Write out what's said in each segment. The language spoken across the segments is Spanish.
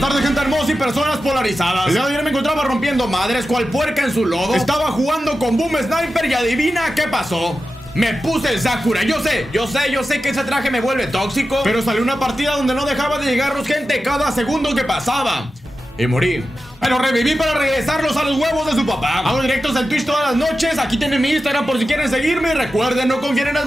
Buenas tardes, gente hermosa y personas polarizadas. El día de ayer me encontraba rompiendo madres cual puerca en su lodo. Estaba jugando con Boom Sniper y adivina qué pasó. Me puse el Sakura, yo sé, yo sé, yo sé que ese traje me vuelve tóxico Pero salió una partida donde no dejaba de llegarnos gente cada segundo que pasaba Y morí Pero reviví para regresarlos a los huevos de su papá Hago directos en Twitch todas las noches Aquí tienen mi Instagram por si quieren seguirme Recuerden, no confíen en las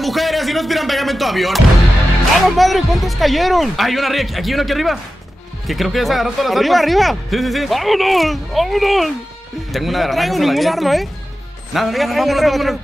mujeres y no aspiran pegamento avión ¡A la madre! ¿Cuántos cayeron? Hay una arriba, aquí uno aquí arriba Que creo que ya se agarró todas las ¡Arriba, armas. arriba! Sí, sí, sí ¡Vámonos! ¡Vámonos! Tengo una No granada traigo se la ningún arma, ¿eh? No, no, no, Traigo, vámonos, traigo, vámonos. traigo.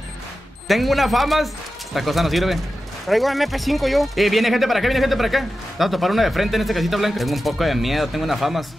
Tengo una famas Esta cosa no sirve Traigo MP5 yo. Eh, viene gente para acá, viene gente para acá. Te vas a topar una de frente en esta casita blanca. Tengo un poco de miedo, tengo una famas.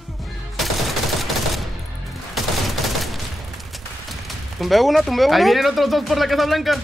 Tumbé uno, tumbé uno. Ahí vienen otros dos por la casa blanca.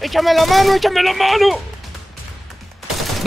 ¡Échame la mano, échame la mano!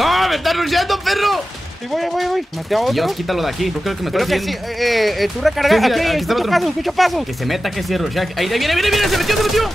¡No! ¡Me están rusheando, perro! Y voy, voy, voy. Maté a otro. Dios, quítalo de aquí. Creo que me está Creo que sí. haciendo. Eh, eh, tú recargas. Sí, sí, aquí, aquí está escucho otro. pasos, escucho pasos. Que se meta, que se rushea. Ahí ahí viene, viene, viene. Se metió, se metió.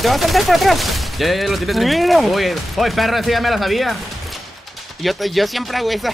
Te vas a saltar para atrás. Ya, ya, ya lo tienes. Mira. Oye, oye, perro, ese ya me la sabía. Yo, te- yo siempre hago esa.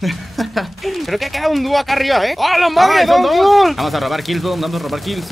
Creo que queda un dúo acá arriba, ¿eh? ¡Ah, la madre! Son ¡Dos, dos. dos! Vamos a robar kills, Boom, vamos a robar kills.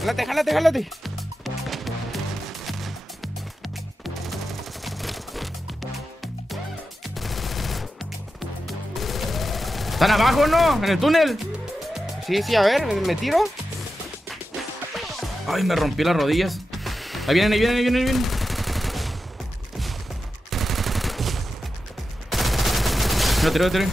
Jálate, jálate, jálate. ¿Están abajo no? ¿En el túnel? Sí, sí, a ver, me, tiro. Ay, me rompí las rodillas. Ahí vienen, ahí vienen, ahí vienen, ahí vienen. Lo tiré, lo tiré.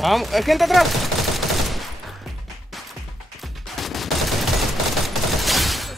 Vamos, hay gente atrás.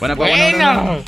Buena, buena, buena, buena. Buena.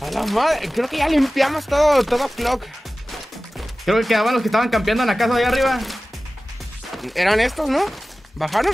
A la madre, creo que ya limpiamos todo, todo clock. Creo que quedaban los que estaban campeando en la casa de allá arriba. Eran estos, ¿no? ¿Bajaron?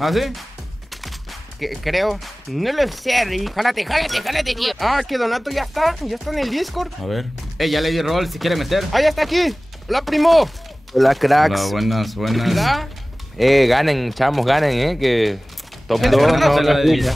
¿Ah, sí? Que, creo. No lo sé, Rick. Jálate, jálate, jálate, tío. Ah, que Donato ya está. Ya está en el Discord. A ver. Eh, ya le di roll si quiere meter. Ah, ya está aquí. Hola, primo. Hola, cracks. Hola, buenas, buenas. Hola. Eh, ganen, chamos, ganen, eh, que top Gente, 2 gente, no.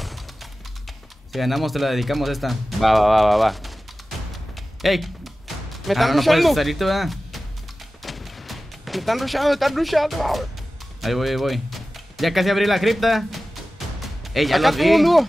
Si ganamos, te la dedicamos esta. Va, va, va, va, va. Ey. Me Ah, están no, no puedes rushando. me están rushando, me están rushando. Ahí voy, ahí voy. Ya casi abrí la cripta. Ey, ya Acá los vi. dúo.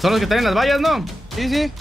Son los que están en las vallas, ¿no? Sí, sí.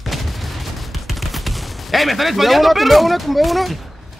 ¡Ey, me están espaldeando, uno, perro! uno, uno.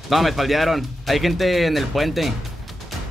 No, me espaldearon. Hay gente en el puente.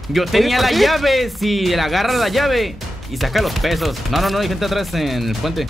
Yo tenía ¿por la llave. Si le agarra la llave y saca los pesos. No, no, no, hay gente atrás en el puente.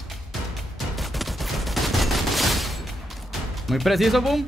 Muy preciso, boom.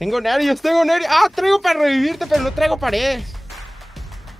Tengo nervios, tengo nervios. Ah, traigo para revivirte, pero no traigo paredes.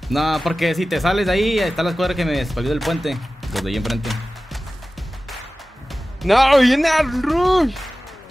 No, porque si te sales de ahí, está la escuadra que me espaldió del puente. Los de ahí enfrente. No, viene al rush.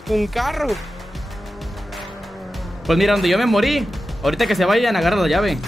Un carro. Pues mira, donde yo me morí. Ahorita que se vayan, agarra la llave.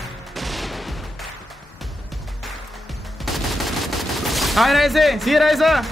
Ah, era ese. Sí, era esa.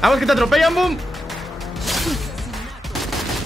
Vamos que te atropellan, boom.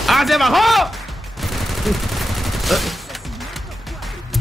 ¡Ah, se bajó!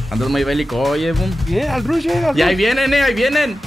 Andas muy bélico, oye, boom. Viene al rush, Y ahí vienen, eh, ahí vienen.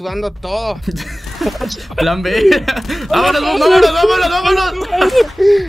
Sudando todo. Plan B. vámonos, vámonos, vámonos, vámonos.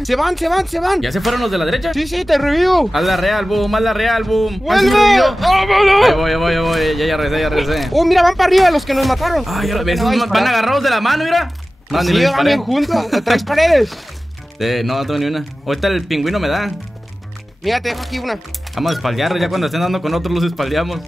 Se van, se van, se van. ¿Ya se fueron los de la derecha? Sí, sí, te revivo. Haz la real, boom, haz la real, boom. ¡Vuelve! Ahí ¡Vámonos! voy, ahí voy, ahí voy. Ya, ya regresé, ya regresé. Oh, mira, van para arriba los que nos mataron. Ay, ya ves, no van agarrados de la mano, mira. No, ni Sí, bien juntos. Tres paredes. Eh, no, no tengo ni una. Ahorita el pingüino me da. Mira, te dejo aquí una. Vamos a espaldearlo, ya cuando estén dando con otros los espaldeamos.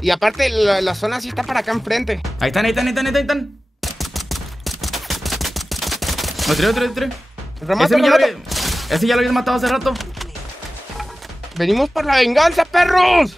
Y aparte, la, la zona sí está para acá enfrente. Ahí están, ahí están, ahí están, ahí están. Otro, otro, otro. Ese ya, lo ese ya lo habías matado hace rato. Venimos por la venganza, perros.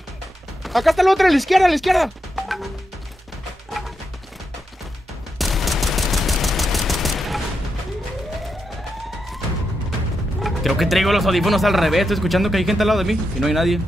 Acá está el otro, a la izquierda, a la izquierda. Creo que traigo los audífonos al revés. Estoy escuchando que hay gente al lado de mí y no hay nadie.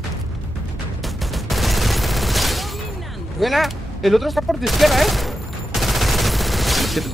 Buena. El otro está por tu izquierda, ¿eh?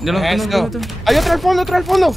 Yo no- no- Hay otro al fondo, otro al fondo.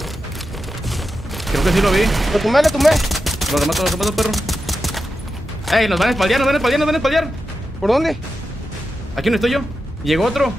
Creo que sí lo vi. Lo tumbé, lo tumbé. Lo remato, lo remato, perro. Ey, nos van a espaldear, nos van a espaldear, nos van a espaldear. ¿Por dónde? Aquí no estoy yo. Llegó otro.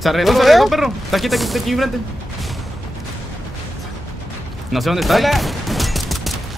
Se arregló, se lo arregló, perro. Está aquí, está aquí, está aquí enfrente. No sé dónde está. Hola.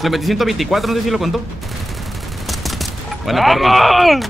Le metí 124, no sé si lo contó. Buena, perro. ¡Vamos!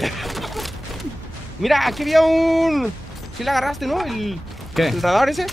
Mira, aquí había un... Sí la agarraste, ¿no? El, ¿Qué? el radar ese.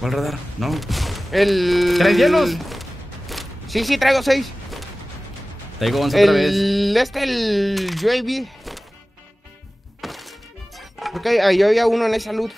¿Cuál radar? No. El... ¿Traes hielos? Sí, sí, traigo seis. Digo 11 otra vez. Este, el UAV. Creo que ahí había uno en esa luz.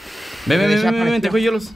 Ven, ven, ven, ven, ven, te hielos.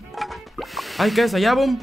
Ay, ¿qué es allá, bom?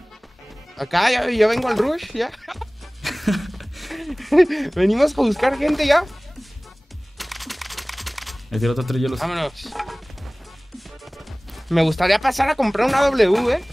Acá ya, yo vengo al rush, ya. Venimos a buscar gente ya. Me tiró otros tres hielos. Vámonos. Me gustaría pasar a comprar una W, eh.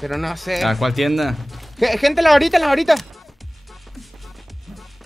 Pero no sé. ¿A cuál tienda? Ge- Gente, la ahorita, la ahorita.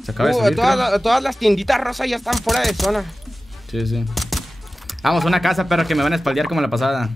Se acaba de Uh, todas, las tienditas rosas ya están fuera de zona. Sí, sí. Vamos a una casa, pero que me van a espaldear como la pasada.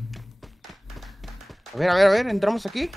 A ver, a ver, a ver, entramos aquí.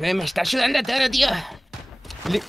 Eh, me está ayudando todo, tío.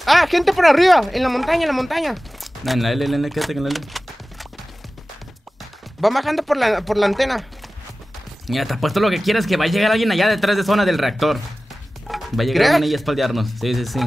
Ah, gente por arriba, en la montaña, en la montaña. No, en la L, en la L, quédate con la L. Va bajando por la, por la antena. Mira, te apuesto lo que quieras que va a llegar alguien allá detrás de zona del reactor. Va a llegar ¿Crees? alguien ahí a espaldearnos. Sí, sí, sí.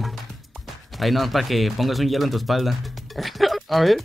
Ahí no, para que pongas un hielo en tu espalda. A ver.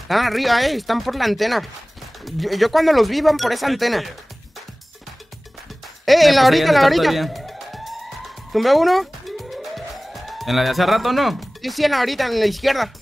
Están arriba, eh, están por la antena. Yo, yo cuando los vi van por esa antena. Eh, en la orilla, en la orilla. ¿Tumbé uno? En la de hace rato, ¿no? Sí, sí, en la orilla, en la izquierda.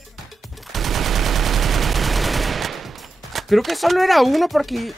Creo que solo era uno porque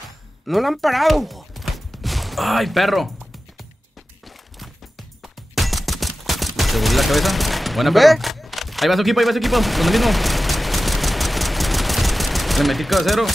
no lo han parado. ¡Ay, perro! ¿Te volví la cabeza? Buena, ¿Ve? perro. Ahí va su equipo, ahí va su equipo. Con lo mismo. Le metí cada cero.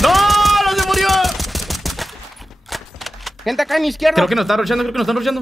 ¡No! ¡No se murió! Gente acá en la izquierda. Creo que nos está rochando, creo que nos están rochando.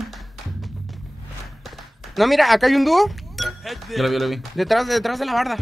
No, mira, acá hay un dúo. Yo lo vi, yo lo vi. Detrás, detrás de la barda.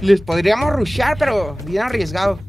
Les podríamos rushear, pero bien arriesgado.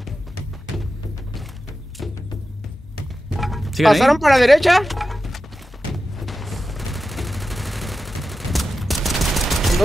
¿Siguen ahí? ¿Pasaron para la derecha?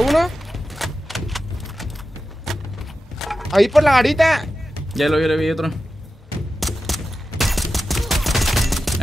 Uno. Ahí por la garita. Ya lo vi, lo vi otro.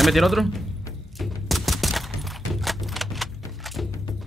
Me tiró otro.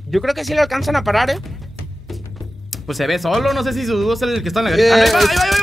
Yo creo que sí le alcanzan a parar, ¿eh? Pues se ve solo, no sé si su dúo es el que está en la es- va, ahí va, ahí va, ahí va.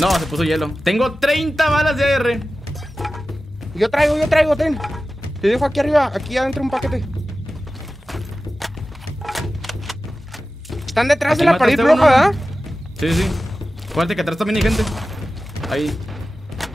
No, se puso hielo. Tengo 30 balas de AR. Yo traigo, yo traigo, ten. Te dejo aquí arriba, aquí adentro un paquete. Están detrás de la pared roja. ¿verdad? Sí, sí. Acuérdate que atrás también hay gente. Ahí.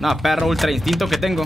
No, perro ultra instinto que tengo.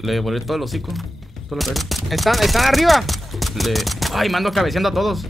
Le volé todo el hocico. La cabeza. Están, están arriba. Le. Ay, mando cabeceando a todos.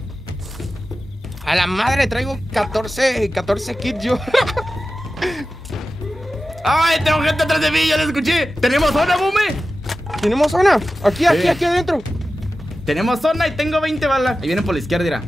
A la madre traigo 14, 14 kits yo. ¡Ay, tengo gente atrás de mí! ¡Ya la escuché! ¡Tenemos zona, bume! Tenemos zona. Aquí, aquí, Sí. aquí adentro. Tenemos zona y tengo 20 balas. Ahí vienen por la izquierda, dirá.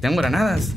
Tengo granadas.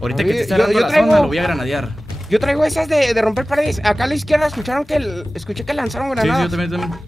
Ahorita que te esté yo- dando la traigo- zona, lo voy a granadear. Yo traigo esas de, de romper paredes. Acá a la izquierda escucharon que el- escuché que lanzaron Sí, sí, granadas. yo también, yo también.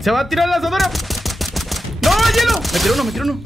¡Se va a tirar la lanzadora! ¡No, hielo! Me tiró uno, me tiró uno.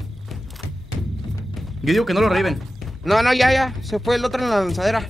Yo digo que no lo reviven. No, no, ya, ya. Se fue el otro en la lanzadera.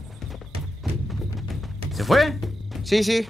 ¿Se fue? Sí, sí.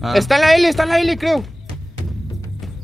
Ah, Está en la L, está en la L, creo.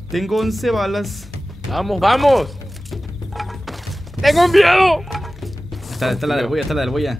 Tengo 11 balas. Vamos, vamos. ¡Tengo miedo! Está, está la del boya, está la del boya.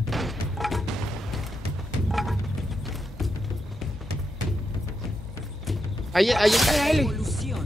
Ahí, ahí está la L.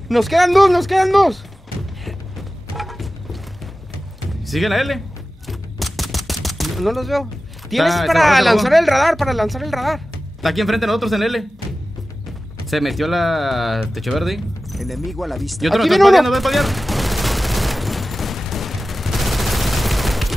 Nos quedan dos, nos quedan dos. Sigue la L. No, no los veo. Tienes Está- para lanzar el radar, para lanzar el radar. Está aquí enfrente de nosotros en L. Se metió la techo verde. Enemigo a la vista. Y otro Aquí nos viene está uno. paliando, va a paliar.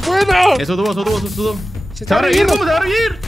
¡Bueno! Eso tuvo, eso tuvo, eso tuvo. Se Se está va a reír. ¿cómo se va a reír?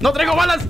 ¡No traigo balas!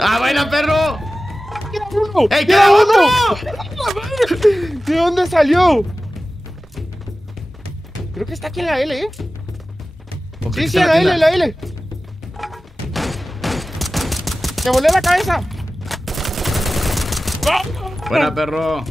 ¡Ah, buena, perro! ¡Queda uno! ¡Ey, queda otro! ¿De dónde salió? Creo que está aquí en la L, ¿eh? Sí, sí, en la L, en la L. ¡Te volé la cabeza! Buena, perro.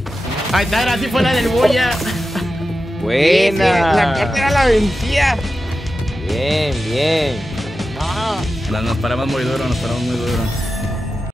Ahí está, así fue la del Boya. Buena. La carta era la vencida. Bien, bien. Ah. Nos paramos muy duro, nos paramos muy duro.